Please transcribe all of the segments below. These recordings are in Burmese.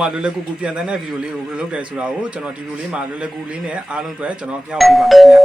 ပေါ်မှာလွယ်လွယ်ကူကူပြန်တန်းတဲ့ဗီဒီယိုလေးကိုဘယ်လိုလုပ်တယ်ဆိုတာကိုကျွန်တော်ဒီဗီဒီယိုလေးမှာလွယ်လွယ်ကူလေးနဲ့အားလုံးအတွက်ကျွန်တော်မျှဝေပေးပါမယ်ခင်ဗျ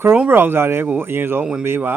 Chrome browser ထဲကိုအရင်ဆုံးဝင်ပေးပါ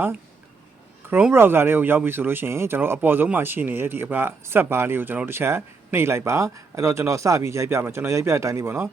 Chrome browser ထဲကိုရောက်ပြီဆိုလို့ရှိရင်ကျွန်တော်အပေါ်ဆုံးမှာရှိနေတဲ့ဒီအပဆက်ဘားလေးကိုကျွန်တော်တစ်ချက်နှိပ်လိုက်ပါအဲ့တော့ကျွန်တော်စပြီးရိုက်ပြပါကျွန်တော်ရိုက်ပြတဲ့အတိုင်းလေးပေါ့နော်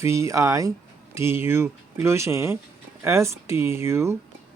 VI DU ပြီးလို့ရှိရင် STU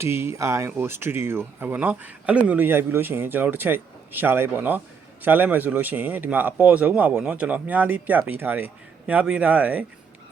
DIO Studio အဲ့ပေါ့နော်အဲ့လိုမျိုးလေးရိုက်ပြီးလို့ရှိရင်ကျွန်တော်တို့တစ်ချက်ရှာလိုက်ပေါ့နော် ရှာလိုက်မယ်ဆိုလို့ရှိရင်ဒီမှာအပေါ်ဆုံးမှာပေါ့နော်ကျွန်တော်မြားလေးပြပေးထားတယ်မြားပေးထားတယ်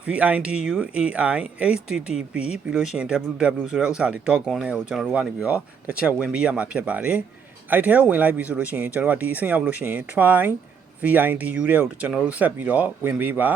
VIDU AI HTTP ပြီးလို့ရှိရင် www ဆိုတဲ့ဥစ္စာလေး .com လေးကိုကျွန်တော်တို့ကနေပြီးတော့တစ်ချက်ဝင်ပေးရမှာဖြစ်ပါတယ်အဲ့ထဲဝင်လိုက်ပြီဆိုလို့ရှိရင်ကျွန်တော်တို့ကဒီအဆင့်ရောက်လို့ရှိရင် try VIDU တဲ့ကိုကျွန်တော်တို့ဆက်ပြီးတော့ဝင်ပေးပါ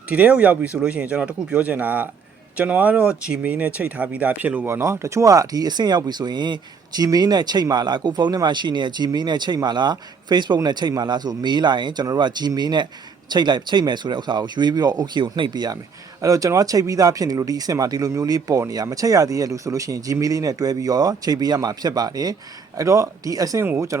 ဒီထဲကိုရောက်ပြီဆိုလို့ရှိရင်ကျွန်တော်တခုပြောချင်တာက ကျွန်တော်ကတော့ Gmail နဲ့ချိန်ထားပြီးသားဖြစ်လို့ပေါ့နော်တချို့ကဒီအဆင့်ရောက်ပြီဆိုရင် Gmail နဲ့ချိန်မှာလားကိုဖုန်းထဲမှာရှိနေတဲ့ Gmail နဲ့ချိန်မှာလား Facebook နဲ့ချိန်မှာလားဆိုမေးလာရင်ကျွန်တော်တို့က Gmail နဲ့ချိန်လိုက်ချိန်မယ်ဆိုတဲ့ဥစ္စာကိုရွေးပြီးတော့ OK ကိုနှိပ်ပေးရမယ်အဲ့တော့ကျွန်တော်ကချိန်ပြီးသားဖြစ်နေလို့ဒီအဆင့်မှာဒီလိုမျိုးလေးပေါ်နေတာမချိန်ရသေးရဲ့လို့ဆိုလို့ရှိရင် Gmail လေးနဲ့တွဲပြီးတော့ချိန်ပေးရမှာဖြစ်ပါတယ်အဲ့တော့ဒီအဆင့်ကိုကျွန်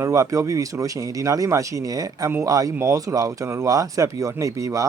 တော်တို့ကပြောပြီးပြီဆိုလို့ရှိရင်ဒီနားလေးမှာရှိနေတဲ့ MORE mall ဆိုတာကိုကျွန်တော်တို့ကဆက်ပြီးတော့နှိပ်ပေးပါ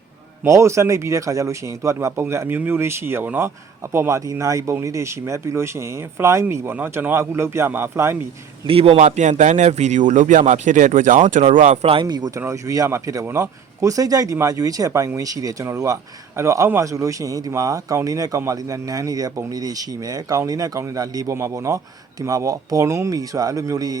မောကိုဆက်နှိပ်ပြီးတဲ့ခါကျလို့ရှိရင်သူကဒီမှာပုံစံအမျိုးမျိုးလေးရှိရပါတော့အပေါ်မှာဒီနိုင်ပုံလေးတွေရှိမယ်ပြီးလို့ရှိရင် fly me ပေါ့နော်ကျွန်တော်ကအခုလုပ်ပြမှာ fly me လေပေါ်မှာပြန်တန်းတဲ့ဗီဒီယိုလုပ်ပြမှာဖြစ်တဲ့အတွက်ကြောင့်ကျွန်တော်တို့က fly me ကိုကျွန်တော်ရွေးရမှာဖြစ်တယ်ပေါ့နော်ကိုစိတ်ကြိုက်ဒီမှာရွေးချယ်ပိုင်ခွင့်ရှိတယ်ကျွန်တော်တို့ကအဲ့တော့အောက်မှာဆိုလို့ရှိရင်ဒီမှာကောင်လေးနဲ့ကောင်မလေးနဲ့နန်းနေတဲ့ပုံလေးတွေရှိမယ်ကောင်လေးနဲ့ကောင်လေးကလေပေါ်မှာပေါ့နော်ဒီမှာပေါ့ဘောလုံးမီဆိုတာအဲ့လိုမျိုးလေး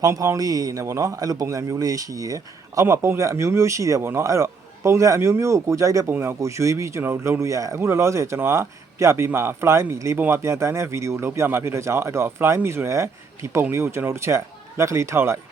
ဖောင်းဖောင်းလေးနဲ့ပေါ့နော်အဲ့လိုပုံစံမျိုးလေးရှိရယ်အောက်မှာပုံစံအမျိုးမျိုးရှိတယ်ပေါ့နော်အဲ့တော့ ပုံစံအမျိုးမျိုးကိုကိုကြိုက်တဲ့ပုံစံကိုရွေးပြီးကျွန်တော်တို့လုပ်လို့ရတယ်အခုလောလောဆယ်ကျွန်တော်ကပြပေးမှာ fly me လေးပုံမှာပြန်တန်းတဲ့ဗီဒီယိုလုပ်ပြမှာဖြစ်တဲ့ကြောင့်အဲ့တော့ fly me ဆိုတဲ့ဒီပုံလေးကိုကျွန်တော်တို့တစ်ချက်လက်ကလေးထောက်လိုက်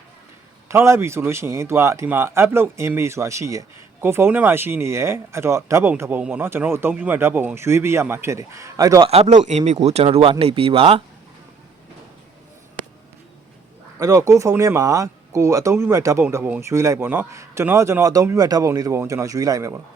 ထောက်လိုက်ပြီဆိုလို့ရှိရင် तू ကဒီမှာ upload image ဆိုတာရှိရယ်ကိုဖုန်းထဲမှာရှိနေရယ်အဲ့တော့ဓာတ်ပုံတစ်ပုံပေါ့နော်ကျွန်တော်တို့အသုံးပြုမဲ့ဓာတ်ပုံကိုရွေးပေးရမှာဖြစ်တယ်အဲ့တော့ upload image ကိုကျွန်တော်တို့ကနှိပ်ပေးပါအဲ့တော့ကိုဖုန်းထဲမှာ ကိုအသုံးပြုမဲ့ဓာတ်ပုံတစ်ပုံရွေးလိုက်ပေါ့နော်ကျွန်တော်ကကျွန်တော်အသုံးပြုမဲ့ဓာတ်ပုံလေးတစ်ပုံကျွန်တော်ရွေးလိုက်မယ်ပေါ့နော်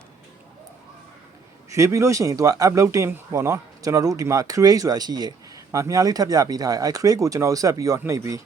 ရွေးပြီးလို့ရှိရင်သူက uploading ပေါ့နော်ကျွန်တော်တို့ဒီမှာ create ဆိုတာရှိရယ်။အာမြားလေးထပ်ပြပေးထားတယ်။အဲ create ကိုကျွန်တော်ဆက်ပြီးတော့နှိပ်ပြီး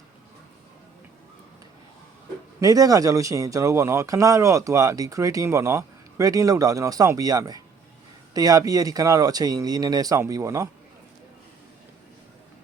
နေတဲ့ခါကျလို့ရှိရင်ကျွန်တော်တို့ပေါ့နော်ခဏတော့သူကဒီ creating ပေါ့နော် creating လောက်တာကျွန်တော်စောင့်ပေးရမယ်။တရားပြီးရဲ့ဒီခဏတော့အချိန်လေးနည်းနည်းစောင့်ပြီးပေါ့နော်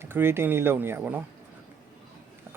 ။ creating လေးလုပ်နေရပါပေါ့နော်။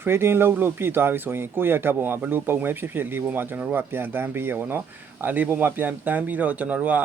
creating လုပ်လို့ပြည့်သွားပြီဆိုရင်ကိုယ့်ရဲ့ဓာတ်ပုံကဘလို့ပုံပဲဖြစ်ဖြစ်လေးပုံမှာကျွန်တော်တို့ကပြန်တန်းပေးရပါတော့။အဲလေးပုံမှာပြန်တန်းပြီးတော့ကျွန်တော်တို့က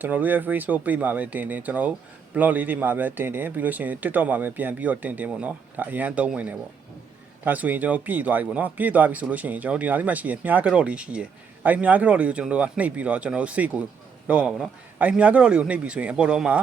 ကျွန်တော်တို့ရဲ့ Facebook page မှာပဲတင်တင်ကျွန်တော်တို့ blog လေးတွေမှာပဲတင်တင်ပြီးလို့ရှိရင် TikTok မှာပဲပြန်ပြီးတော့တင်တင်ပေါ့နော်။ဒါအရန်အသုံးဝင်တယ်ပေါ့။ဒါဆိုရင်ကျွန်တော်ပြည့်သွားပြီပေါ့နော်။ပြည့်သွားပြီဆိုလို့ရှိရင်ကျွန်တော်ဒီနားလေးမှာရှိရမြားကြော့လေးရှိရ။အဲမြားကြော့လေးကိုကျွန်တော်တို့ကနှိပ်ပြီးတော့ကျွန်တော်တို့စိတ်ကိုလောက်ရမှာပေါ့နော်။အဲမြားကြော့လေးကိုနှိပ်ပြီးဆိုရင်အပေါ်တော့မှာ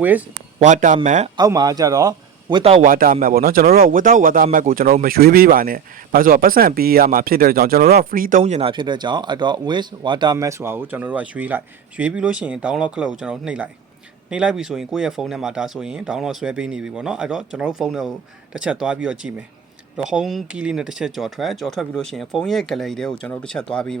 with waterman အောက်မှာကျတော့ without water map ပေါ့နော်ကျွန်တော်တို့က without water map ကိုကျွန်တော်တို့မရွေးပေးပါနဲ့။ဘာလို့ဆိုတော့ပတ်စံပေးရမှာဖြစ်တဲ့ကြောင့်ကျွန်တော်တို့က free သုံးနေတာဖြစ်တဲ့ကြောင့်အဲ့တော့ with water map ဆိုတာကိုကျွန်တော်တို့ကရွေးလိုက်။ရွေးပြီးလို့ရှိရင် download ကလပ်ကိုကျွန်တော်နှိပ်လိုက်။နှိပ်လိုက်ပြီဆိုရင်ကိုယ့်ရဲ့ဖုန်းထဲမှာဒါဆိုရင် download ဆွဲပေးနေပြီပေါ့နော်။အဲ့တော့ကျွန်တော်တို့ဖုန်းထဲကိုတစ်ချက်သွားပြီးတော့ကြည့်မယ်။တော့ home key လေးနဲ့တစ်ချက်ကြော်ထွက်ကြော်ထွက်ပြီးလို့ရှိရင်ဖုန်းရဲ့ gallery ထဲကိုကျွန်တော်တို့တစ်ချက်သွားပေး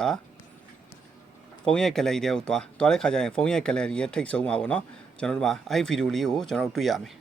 ပါ။ဖုန်းရဲ့ gallery ထဲကိုသွားသွားတဲ့ခါကျရင်ဖုန်းရဲ့ gallery ရဲ့ထိတ်ဆုံးပါပေါ့နော်ကျွန်တော်တို့မှာအဲ့ဒီဗီဒီယိုလေးကိုကျွန်တော်တို့တွေ့ရမယ်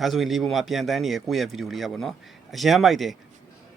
ဒါဆိုရင်လေးပုံမှာပြန်တန်းနေရကိုယ့်ရဲ့ဗီဒီယိုလေးကပေါ့နော်အရန်မိုက်တယ်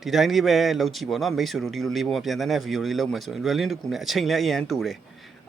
ဒီတိုင်းလေးပဲလုပ်ကြည့်ပေါ့နော်မိတ်ဆွေတို့ဒီလိုလေးပုံမှာပြန်တန်းတဲ့ဗီဒီယိုလေးလုပ်မယ်ဆိုရင် Rallyn တကူနဲ့အချိန်လည်းအရန်တူတယ်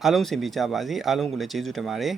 အားလုံးစင်ပြကြပါစေအားလုံးကိုလည်းကျေးဇူးတင်ပါတယ်